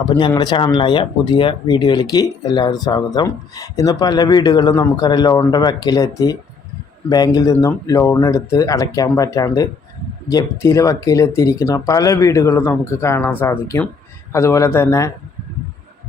അപ്പം ഞങ്ങളുടെ ചാനലായ പുതിയ വീഡിയോയിലേക്ക് എല്ലാവരും സ്വാഗതം. ഇന്ന് പല വീടുകളിലും നമുക്കറിയാം ലോണിന്റെ വക്കീലെത്തി ബാങ്കിൽ നിന്നും ലോൺ എടുത്ത് അടയ്ക്കാൻ പറ്റാണ്ട് ജപ്തിയിലെ വക്കീലെത്തിയിരിക്കുന്ന പല വീടുകളും നമുക്ക് കാണാൻ സാധിക്കും. അതുപോലെ തന്നെ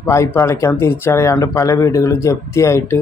വായ്പ അടയ്ക്കാൻ തിരിച്ചറിയാണ്ട് പല വീടുകളും ജപ്തിയായിട്ട്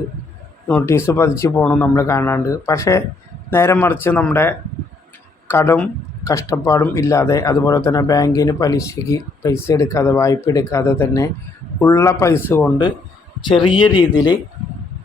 നോട്ടീസ് പതിച്ച് പോകണം നമ്മൾ കാണാണ്ട്. പക്ഷേ നേരെ മറിച്ച് നമ്മുടെ കടം കഷ്ടപ്പാടും ഇല്ലാതെ അതുപോലെ തന്നെ ബാങ്കിന് പലിശയ്ക്ക് പൈസ എടുക്കാതെ വായ്പ എടുക്കാതെ തന്നെ ഉള്ള പൈസ കൊണ്ട് ചെറിയ രീതിയിൽ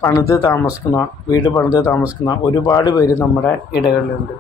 പണിത് താമസിക്കുന്ന വീട് പണിത് താമസിക്കുന്ന ഒരുപാട് പേര് നമ്മുടെ ഇടകളിലുണ്ട്.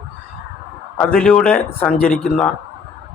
അതിലൂടെ സഞ്ചരിക്കുന്ന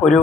ഒരു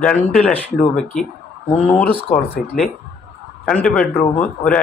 രണ്ട് ലക്ഷം രൂപയ്ക്ക് മുന്നൂറ് സ്ക്വയർ ഫീറ്റിൽ രണ്ട് ബെഡ്റൂം ഒരു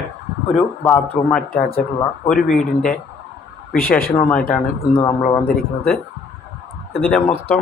ഒരു ബാത്റൂം അറ്റാച്ചഡുള്ള ഒരു വീടിന്റെ വിശേഷങ്ങളുമായിട്ടാണ് ഇന്ന് നമ്മൾ വന്നിരിക്കുന്നത്. ഇതിന്റെ മൊത്തം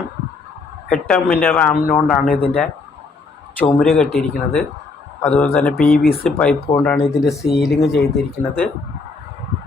എട്ട് മിന്റെ റാമിനോണ്ടാണ് ഇതിന്റെ ചുമര് കെട്ടിയിരിക്കുന്നത്. അതുപോലെ തന്നെ പി വി സി പൈപ്പ് കൊണ്ടാണ് ഇതിന്റെ സീലിംഗ് ചെയ്തിരിക്കുന്നത്.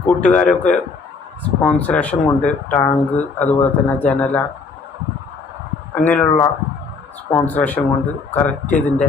കൂട്ടുകാരൊക്കെ സ്പോൺസറേഷൻ കൊണ്ട് ടാങ്ക് അതുപോലെ തന്നെ ജനല അങ്ങനെയുള്ള സ്പോൺസറേഷൻ കൊണ്ട് കറക്റ്റ് ഇതിന്റെ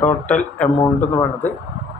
ടോട്ടൽ എമൗണ്ട് എന്ന് പറയുന്നത്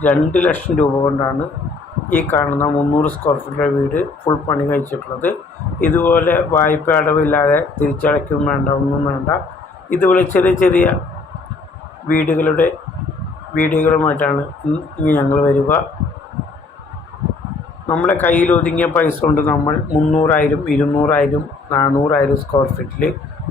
രണ്ട് ലക്ഷം രൂപ കൊണ്ടാണ് ഈ കാണുന്ന മുന്നൂറ് സ്ക്വയർ ഫീറ്റിലെ വീട് ഫുൾ പണി കഴിച്ചിട്ടുള്ളത്. ഇതുപോലെ വായ്പ അടവില്ലാതെ തിരിച്ചടയ്ക്കും വേണ്ട ഒന്നും വേണ്ട. ഇതുപോലെ ചെറിയ ചെറിയ വീടുകളുടെ വീടുകളുമായിട്ടാണ് ഇനി ഞങ്ങൾ വരിക. നമ്മുടെ കയ്യിൽ ഒതുങ്ങിയ പൈസ കൊണ്ട് നമ്മൾ മുന്നൂറായിരം ഇരുന്നൂറായിരം നാനൂറായിരം സ്ക്വയർ ഫീറ്റിൽ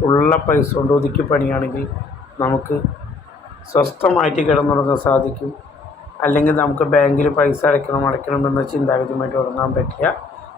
ഉള്ള പൈസ കൊണ്ട് ഒതുക്കി പണിയാണെങ്കിൽ നമുക്ക് സ്വസ്ഥമായിട്ട് കിടന്നുറങ്ങാൻ സാധിക്കും. അല്ലെങ്കിൽ നമുക്ക് ബാങ്കിൽ പൈസ അടയ്ക്കണം അടയ്ക്കണം എന്ന ചിന്താഗതിയുമായിട്ട് ഉറങ്ങാൻ പറ്റുക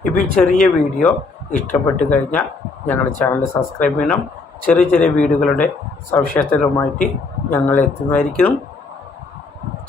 ഇപ്പോൾ ഈ ചെറിയ വീഡിയോ ഇഷ്ടപ്പെട്ട് കഴിഞ്ഞാൽ ഞങ്ങളുടെ ചാനൽ സബ്സ്ക്രൈബ് ചെയ്യണം. ചെറിയ ചെറിയ വീടുകളുടെ സവിശേഷതകളുമായിട്ട് ഞങ്ങൾ എത്തുന്നതായിരിക്കും.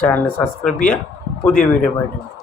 ചാനൽ സബ്സ്ക്രൈബ് ചെയ്യുക. പുതിയ വീഡിയോ ആയിട്ട്